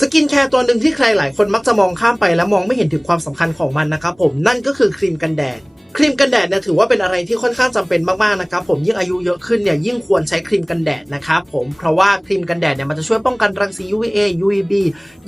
สกินแคร์ตัวหนึ่งที่ใครหลายคนมักจะมองข้ามไปและมองไม่เห็นถึงความสำคัญของมันนะครับผมนั่นก็คือครีมกันแดดครีมกันแดดเนี่ยถือว่าเป็นอะไรที่ค่อนข้างจำเป็นมากๆนะครับผมยิ่งอายุเยอะขึ้นเนี่ยยิ่งควรใช้ครีมกันแดดนะครับผมเพราะว่าครีมกันแดดเนี่ยมันจะช่วยป้องกันรังสี UVA UVB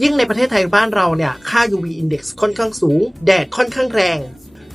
ยิ่งในประเทศไทยบ้านเราเนี่ยค่า UV index ค่อนข้างสูง แดดค่อนข้างแรง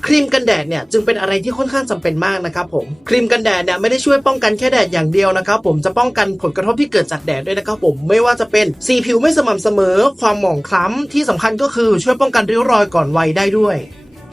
ครีมกันแดดเนี่ยจึงเป็นอะไรที่ค่อนข้างจำเป็นมากนะครับผมครีมกันแดดเนี่ยไม่ได้ช่วยป้องกันแค่แดดอย่างเดียวนะครับผมจะป้องกันผลกระทบที่เกิดจากแดดด้วยนะครับผมไม่ว่าจะเป็นสีผิวไม่สม่ำเสมอ ความหมองคล้ำที่สำคัญก็คือช่วยป้องกันริ้วรอยก่อนวัยได้ด้วย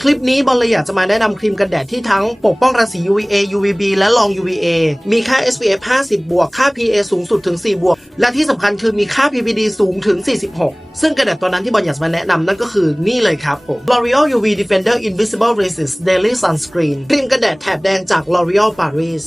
คลิปนี้บอลเลยอยากจะมาแนะนำครีมกันแดดที่ทั้งปกป้องรังสี UVA UVB และรอง UVA มีค่า SPF 50 บวก ค่า PA สูงสุดถึง 4 บวก และที่สำคัญคือมีค่า PPD สูงถึง 46 ซึ่งกันแดดตัวนั้นที่บอลอยากจะมาแนะนำนั่นก็คือนี่เลยครับผม L'Oreal UV Defender Invisible Resist Daily Sunscreen ครีมกันแดดแถบแดงจาก L'Oreal Paris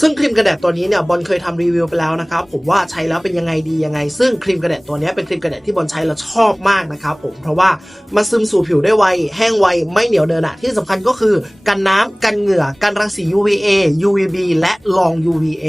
ซึ่งครีมกระแดดตัวนี้เนี่ยบอลเคยทำรีวิวไปแล้วนะครับผมว่าใช้แล้วเป็นยังไงดียังไง ซึ่งครีมกระแดดตัวนี้เป็นครีมกระแดดที่บอลใช้แล้วชอบมากนะครับผมเพราะว่ามันซึมสู่ผิวได้ไวแห้งไวไม่เหนียวเนินอะที่สำคัญก็คือกันน้ำกันเหงื่อกันรังสี UVA UVB และลอง UVA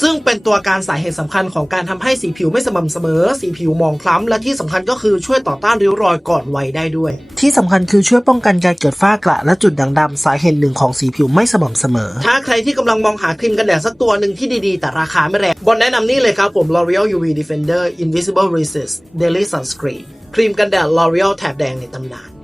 ซึ่งเป็นตัวการสาเหตุสำคัญของการทำให้สีผิวไม่สม่ำเสมอ สีผิวหมองคล้ำ และที่สำคัญก็คือช่วยต่อต้านริ้วรอยก่อนวัยได้ด้วย ที่สำคัญคือช่วยป้องกันการเกิดฝ้ากระและจุดด่างดำสาเหตุหนึ่งของสีผิวไม่สม่ำเสมอ ถ้าใครที่กำลังมองหาครีมกันแดดสักตัวหนึ่งที่ดีๆ แต่ราคาไม่แรงบอลแนะนำนี่เลยครับผม L'Oreal UV Defender Invisible Resist Daily Sunscreen ครีมกันแดด L'Oreal แถบแดงในตำนาน